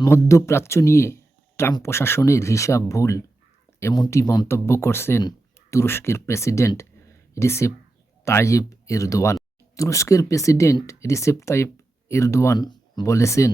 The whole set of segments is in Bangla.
মধ্যপ্রাচ্য নিয়ে ট্রাম্প প্রশাসনের হিসাব ভুল, এমনটি মন্তব্য করছেন তুরস্কের প্রেসিডেন্ট রিসেপ তাইয়েব এরদোয়ান। তুরস্কের প্রেসিডেন্ট রিসেপ তাইয়েব এরদোয়ান বলেছেন,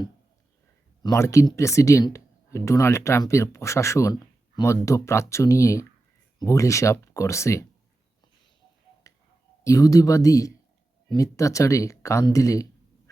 মার্কিন প্রেসিডেন্ট ডোনাল্ড ট্রাম্পের প্রশাসন মধ্যপ্রাচ্য নিয়ে ভুল হিসাব করছে। ইহুদিবাদী মিথ্যাচারে কান দিলে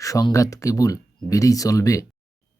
সংঘাত কেবল বেড়েই চলবে।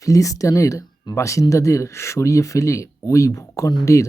ফিলিস্তিনের বাসিন্দাদের সরিয়ে ফেলে ওই ভূখণ্ডের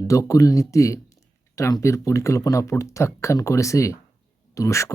দখল নিতে ট্রাম্পের পরিকল্পনা প্রত্যাখ্যান করেছে তুরস্ক।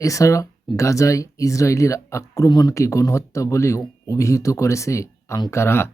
এছাড়া গাজায় ইসরায়েলের আক্রমণকে গণহত্যা বলেও অভিহিত করেছে আঙ্কারা।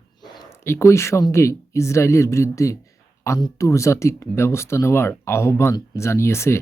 একই সঙ্গে ইসরায়েলের বিরুদ্ধে আন্তর্জাতিক ব্যবস্থা নেওয়ার আহ্বান জানিয়েছে।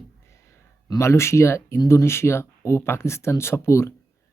মালয়েশিয়া, ইন্দোনেশিয়া ও পাকিস্তান সফর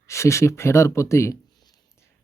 শেষে ফেরার পথে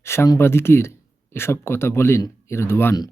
সাংবাদিকের এসব কথা বলেন এরদোয়ান।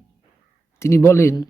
তিনি বলেন,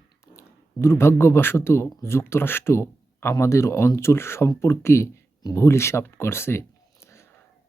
দুর্ভাগ্যবশত যুক্তরাষ্ট্র আমাদের অঞ্চল সম্পর্কে ভুল হিসাব করছে।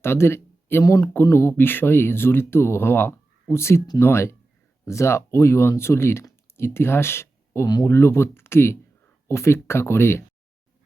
তাদের এমন কোনো বিষয়ে জড়িত হওয়া উচিত নয় যা ওই অঞ্চলের ইতিহাস ও মূল্যবোধকে উপেক্ষা করে।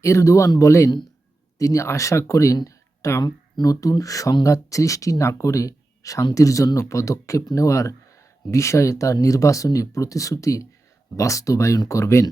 এরদোয়ান বলেন, তিনি আশা করেন ট্রাম্প নতুন সংঘাত সৃষ্টি না করে শান্তির জন্য পদক্ষেপ নেওয়ার বিষয়ে তার নির্বাচনী প্রতিশ্রুতি বাস্তবায়ন করবেন।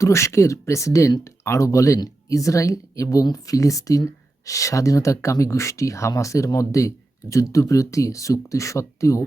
তুরস্কের প্রেসিডেন্ট আরও বলেন, ইসরায়েল এবং ফিলিস্তিন স্বাধীনতাকামী গোষ্ঠী হামাসের মধ্যে যুদ্ধবিরতি চুক্তি সত্ত্বেও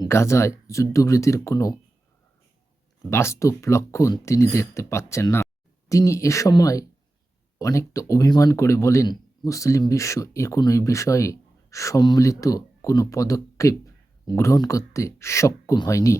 গাজায় যুদ্ধবিরতির কোনো বাস্তব লক্ষণ তিনি দেখতে পাচ্ছেন না। তিনি এ সময় অনেকটা অভিমান করে বলেন মুসলিম বিশ্ব এ কোনো বিষয়ে সম্মিলিত কোনো পদক্ষেপ গ্রহণ করতে সক্ষম হয়নি।